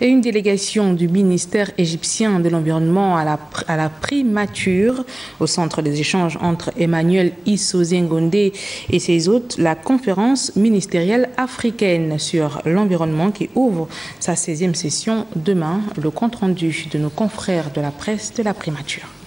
Et une délégation du ministère égyptien de l'Environnement à la, primature au centre des échanges entre Emmanuel Zengonde et ses hôtes, la conférence ministérielle africaine sur l'environnement qui ouvre sa 16e session demain. Le compte rendu de nos confrères de la presse de la primature.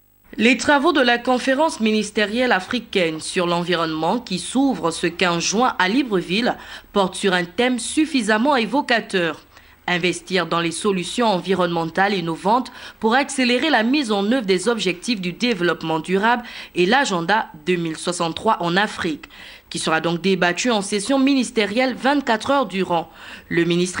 Les travaux de la conférence ministérielle africaine sur l'environnement qui s'ouvre ce 15 juin à Libreville portent sur un thème suffisamment évocateur. Investir dans les solutions environnementales innovantes pour accélérer la mise en œuvre des objectifs du développement durable et l'agenda 2063 en Afrique qui sera donc débattu en session ministérielle 24 heures durant. Le ministre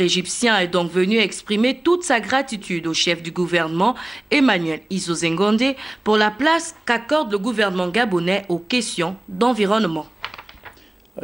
égyptien est donc venu exprimer toute sa gratitude au chef du gouvernement, Emmanuel Isozengonde, pour la place qu'accorde le gouvernement gabonais aux questions d'environnement.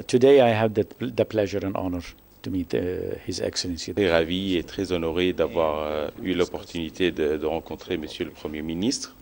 Today I have the, pleasure and honor to meet uh, suis ravi et très honoré d'avoir euh, eu l'opportunité de, rencontrer Monsieur le Premier ministre.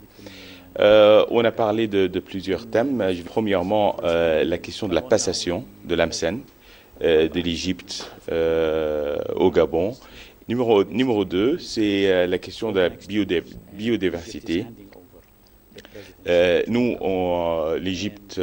Euh, on a parlé de, plusieurs thèmes. Premièrement, euh, la question de la passation de l'AMSEN de l'Égypte au Gabon. Numéro, numéro 2, c'est la question de la biodiversité. Nous, l'Égypte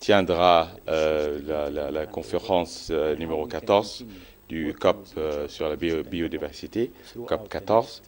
tiendra la, conférence numéro 14 du COP sur la biodiversité, COP 14.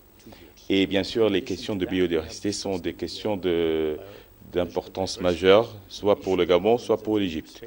Et bien sûr, les questions de biodiversité sont des questions d'importance majeure, soit pour le Gabon, soit pour l'Égypte.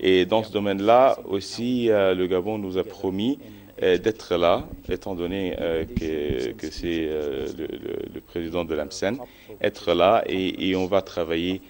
Et dans ce domaine-là aussi, euh, le Gabon nous a promis euh, d'être là, étant donné euh, que, c'est le, président de l'AMSEN, être là et, on va travailler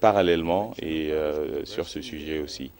parallèlement et sur ce sujet aussi.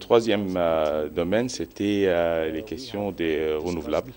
troisième domaine, c'était les questions des renouvelables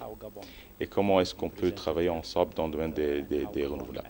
et comment est-ce qu'on peut travailler ensemble dans le domaine des, renouvelables.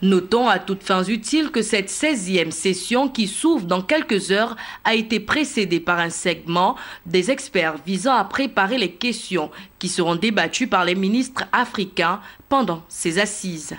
Notons à toutes fins utiles que cette 16e session qui s'ouvre dans quelques heures a été précédée par un segment des experts visant à préparer les questions qui seront débattues par les ministres africains pendant ces assises.